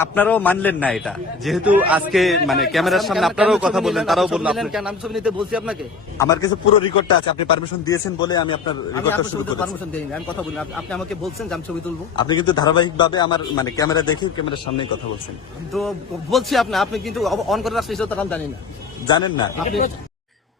আপনারাও মানলেন না এটা। যেহেতু আজকে মানে ক্যামেরার সামনে আপনারাও কথা বললেন তারাও বললেন আপনি- কেন আমি ছবি নিতে বলছি আপনাকে। আমার কাছে পুরো রেকর্ডটা আছে আপনি পারমিশন দিয়েছেন বলে আমি আপনার রেকর্ডটা শুরু করেছি। পারমিশন দিইনি আমি কথা বলি আপনি আমাকে বলছেন যে আমি ছবি তুলবো। আপনি কিন্তু ধারাবাহিকভাবে আমার মানে ক্যামেরা দেখে ক্যামেরার সামনেই কথা বলছেন। তো বলছি আপনি আপনি কিন্তু অন করে রাখছেন সেটা তো আমি জানি না। জানেন না।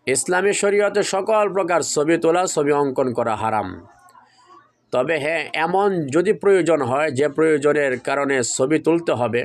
ইসলামী শরীয়তে সকল প্রকার ছবি তোলা ছবি অঙ্কন করা হারাম। তবে হ্যাঁ এমন যদি প্রয়োজন হয়, যে প্রয়োজনের কারণে ছবি তুলতে হবে।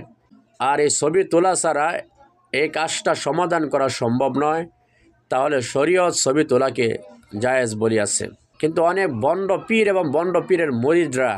আর এই ছবি তোলা ছাড়া এই কাজটা সমাধান করা সম্ভব নয়। তাহলে শরীয়ত ছবি তোলাকে জায়েজ বলিয়াছে। কিন্তু অনেক বন্ড পীর এবং বন্ড পীরের মরিদরা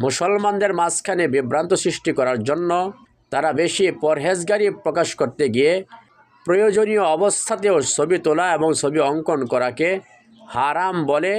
মুসলমানদের মাঝখানে বিভ্রান্ত সৃষ্টি করার জন্য তারা বেশি পরহেজগারি প্রকাশ করতে গিয়ে প্রয়োজনীয় অবস্থাতেও ছবি তোলা এবং ছবি অঙ্কন করাকে হারাম বলে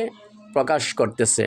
প্রকাশ করতেছে।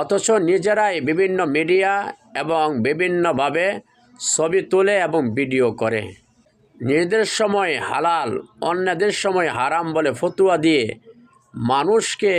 অথচ নিজেরাই বিভিন্ন মিডিয়া এবং বিভিন্নভাবে ছবি তোলে এবং ভিডিও করে। নিজেদের সময় হালাল, অন্যদের সময় হারাম বলে ফতুয়া দিয়ে মানুষকে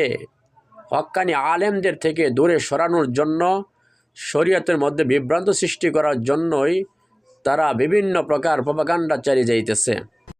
হক্কানি আলেমদের থেকে দূরে সরানোর জন্য, শরীয়তের মধ্যে বিভ্রান্ত সৃষ্টি করার জন্যই তারা বিভিন্ন প্রকার প্রপাগান্ডা চালিয়ে যাইতেছে।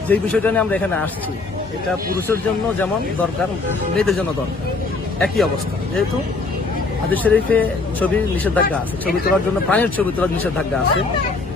যে বিষয়টা নিয়ে আমরা এখানে আসছি এটা পুরুষের জন্য যেমন দরকার, মেয়েদের জন্য দরকার। একই অবস্থা। যেহেতু হাদিস শরীফে ছবির নিষেধাজ্ঞা আছে, ছবি তোলার জন্য প্রাণীর ছবি তোলার নিষেধাজ্ঞা আছে।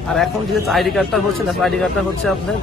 আর এখন যেহেতু আইডি কার্ডটা হচ্ছে ন্যাশনাল আইডি কার্ডটা হচ্ছে আপনার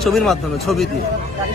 ছবির মাধ্যমে, ছবি দিয়ে।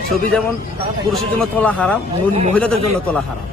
ছবি যেমন পুরুষের জন্য তোলা হারাম মহি- মহিলাদের জন্য তোলা হারাম।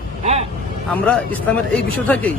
আমরা ইসলামের এই বিষয়টাকেই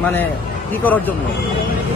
মানে কি করার জন্য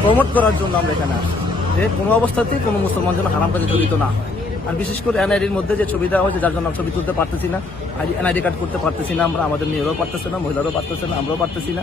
প্রমোট করার জন্য আমরা এখানে আসি যে কোনো অবস্থাতেই কোনো মুসলমান যেন হারাম কাজে জড়িত না হয়। আর বিশেষ করে এনআইডির মধ্যে যে ছবি দেওয়া হয়েছে যার জন্য আমরা ছবি তুলতে পারতেছি না আর এনআইডি কার্ড করতে পারতেছি না আমরা আমাদের মেয়েরাও পারতেছে না মহিলারাও পারতেছে না আমরাও পারতেছি না।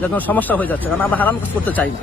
যার জন্য সমস্যা হয়ে যাচ্ছে কারণ আমরা হারাম কাজ করতে চাই না।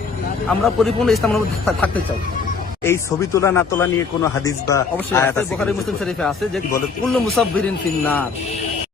আমরা পরিপূর্ণ ইসলামের মধ্যে থাকতে চাই। এই ছবি তোলা না তোলা নিয়ে কোনো হাদিস বা অবশ্যই? মুসলিম শরীফে আছে যে বলে কুল্লু মুসাফিরিন ফিন্নার।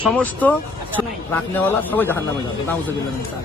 সমস্ত রাখনেওয়ালা সবাই যাবে।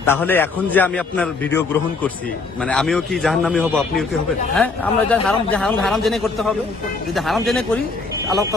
তাহলে এখন যে আমি আপনার ভিডিও গ্রহণ করছি মানে আমিও কি জাহান জাহান্নামী হব আপনিও কি হবেন? হ্যাঁ আমরা যা হারাম হারাম হারাম জেনে করতে হবে। যদি হারাম জেনে করি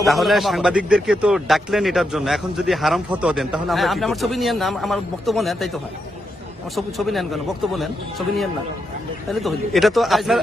তাহলে। সাংবাদিকদেরকে তো ডাকলেন এটার জন্য। এখন যদি হারাম ফতোয়া দেন তাহলে আমরা হ্যাঁ, আপনি আমার ছবি নিয়ে নাম আমার বক্তব্য নেন তাই তো হয়। আমার ছবি ছবি নেন কেন? বক্তব্য নেন। ছবি নিয়েন না। তাহলে তো হইল। এটা তো আপনার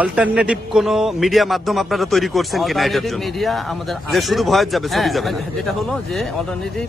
অল্টারনেটিভ কোন মিডিয়া মাধ্যম আপনারা তৈরি করছেন কিনা এটার জন্য? মিডিয়া আমাদের যে। শুধু ভয়েস যাবে, ছবি হ্যাঁ, যাবে না। যেটা হলো যে অল্টারনেটিভ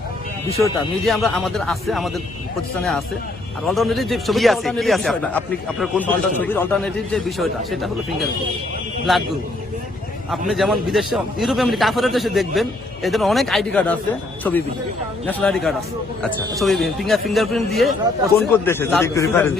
বিষয়টা মিডিয়া আমরা আমাদের আছে আমাদের প্রতিষ্ঠানে আছে। আর অল্টারনেটিভ যে ছবি আছে? কি আছে? আপনি আপনার কোন? ছবির অল্টারনেটিভ যে বিষয়টা সেটা হলো ফিঙ্গারপ্রিন্ট ব্লাড গ্রুপ আপনি যেমন বিদেশে ইউরোপ আমেরিকা কাফের দেশে দেখবেন এদের অনেক আইডি কার্ড আছে ছবি ন্যাশনাল আইডি কার্ড আছে। আচ্ছা। ছবি ফিঙ্গার ফিঙ্গারপ্রিন্ট দিয়ে কোন কোন দেশে?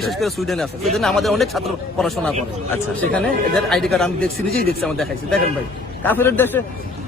বিশেষ করে সুইডেনে আছে। সুইডেনে আমাদের অনেক ছাত্র পড়াশোনা করে। আচ্ছা। সেখানে এদের আইডি কার্ড আমি দেখছি নিজেই দেখছি আমার দেখাইছি। দেখেন ভাই কাফের দেশে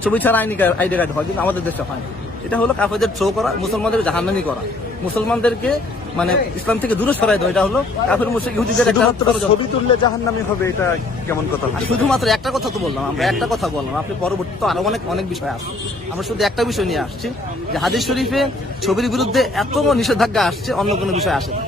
ছবি ছাড়া আইনি আইডি কার্ড হয় কিন্তু আমাদের দেশে হয়। এটা হলো কাফেরদের থ্রো করা মুসলমানদের জাহান্নানি করা। মুসলমানদেরকে মানে ইসলাম থেকে দূরে সরাই দেওয়া এটা হলো কাফের মুসলিম ইহুদিদের একটা। ছবি তুললে জাহান্নামী হবে এটা কেমন কথা শুধুমাত্র একটা কথা তো বললাম আমরা একটা কথা বললাম আপনি পরবর্তী তো আরও অনেক অনেক বিষয় আসছে আমরা শুধু একটা বিষয় নিয়ে আসছি যে হাদিস শরীফে ছবির বিরুদ্ধে এত নিষেধাজ্ঞা আসছে অন্য কোনো বিষয় আসে না।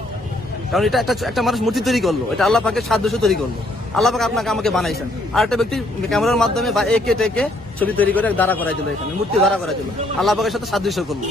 কারণ এটা একটা একটা মানুষ মূর্তি তৈরি করল এটা আল্লাহ পাকে সাদৃশ্য তৈরি করল। আল্লাহ পাক আপনাকে আমাকে বানাইছেন। আর একটা ব্যক্তি ক্যামেরার মাধ্যমে বা একে টেকে ছবি তৈরি করে দাঁড়া করাই দিল এখানে মূর্তি দাঁড়া করাই দিল। আল্লাহ পাকের সাথে সাদৃশ্য করল।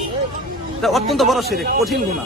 এটা অত্যন্ত বড় শিরিক কঠিন গুণা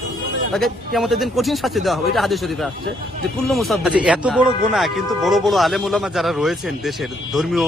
তাকে কেমতের দিন কঠিন শাস্তি দেওয়া হবে এটা হাদিস শরীফে আসছে যে কুল্লু আচ্ছা মুসাফির এত বড় গোনা কিন্তু বড় বড় আলেম ওলামা যারা রয়েছেন দেশের ধর্মীয়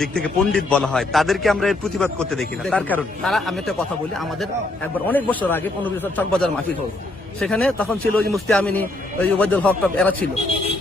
দিক থেকে পণ্ডিত বলা হয় তাদেরকে আমরা এর প্রতিবাদ করতে দেখি না। তার কারণ তারা আমি একটা কথা বলি আমাদের একবার অনেক বছর আগে পনেরো বছর চকবাজার মাহফিল হল। সেখানে তখন ছিল ওই যে মুফতি আমিনী ওই ওবায়দুল হক টক এরা ছিল।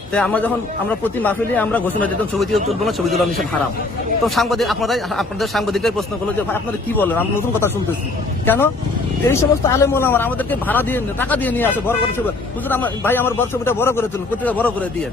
তাই আমরা যখন আমরা প্রতি মাহফিলে আমরা ঘোষণা দিতাম ছবি তুলে তুলবো না ছবি তোলা নিষেধ হারাম। তো সাংবাদিক আপনারাই আপনাদের সাংবাদিকরাই প্রশ্ন করল যে ভাই আপনারা কি বলেন? আমরা নতুন কথা শুনতেছি। কেন? এই সমস্ত আলেম আমার আমাদেরকে ভাড়া দিয়ে টাকা দিয়ে নিয়ে আসে, বড় করে বুঝলেন আমার ভাই আমার বড় ছবিটা বড় করে তুলুন পত্রিকা বড় করে দিয়ে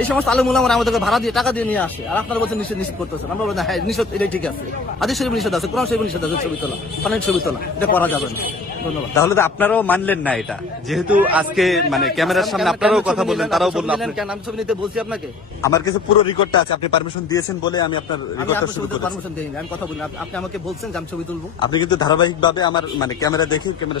এই সমস্ত আলেম আমার আমাদেরকে ভাড়া দিয়ে টাকা দিয়ে নিয়ে আসে। আর আপনার বলছেন নিষেধ নিষেধ করতেছেন। আমরা বলছি হ্যাঁ নিষেধ এটাই ঠিক আছে। আদি শরীফ নিষেধ আছে, কোরআন শরীফ নিষেধ আছে ছবি তোলা পানির ছবি তোলা। এটা করা যাবে না। ধন্যবাদ। তাহলে তো আপনারাও মানলেন না এটা। যেহেতু আজকে মানে ক্যামেরার সামনে আপনারাও কথা বললেন তারাও আপনি ছবি বলল আপনি- কেন আমি ছবি নিতে বলছি আপনাকে? আমার কাছে পুরো রেকর্ডটা আছে আপনি পারমিশন দিয়েছেন বলে আমি আপনার রেকর্ডটা শুরু করেছি। পারমিশন দিইনি আমি কথা বলি আপনি আমাকে বলছেন যে আমি ছবি তুলবো। আপনি কিন্তু ধারাবাহিকভাবে আমার মানে ক্যামেরা দেখে ক্যামেরার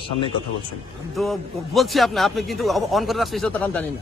সামনেই কথা বলছেন। তো বলছি আপনি আপনি কিন্তু অন করে রাখছেন সেটা আমি জানি না।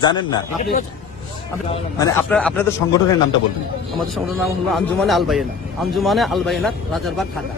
জানেন না? আপনি আপনি- মানে আপনার আপনাদের সংগঠনের নামটা বলবেন আমাদের সংগঠনের নাম হলো আঞ্জুমানে আলবাইনা। আঞ্জুমানে আলবাইনা রাজারবাগ ঢাকা।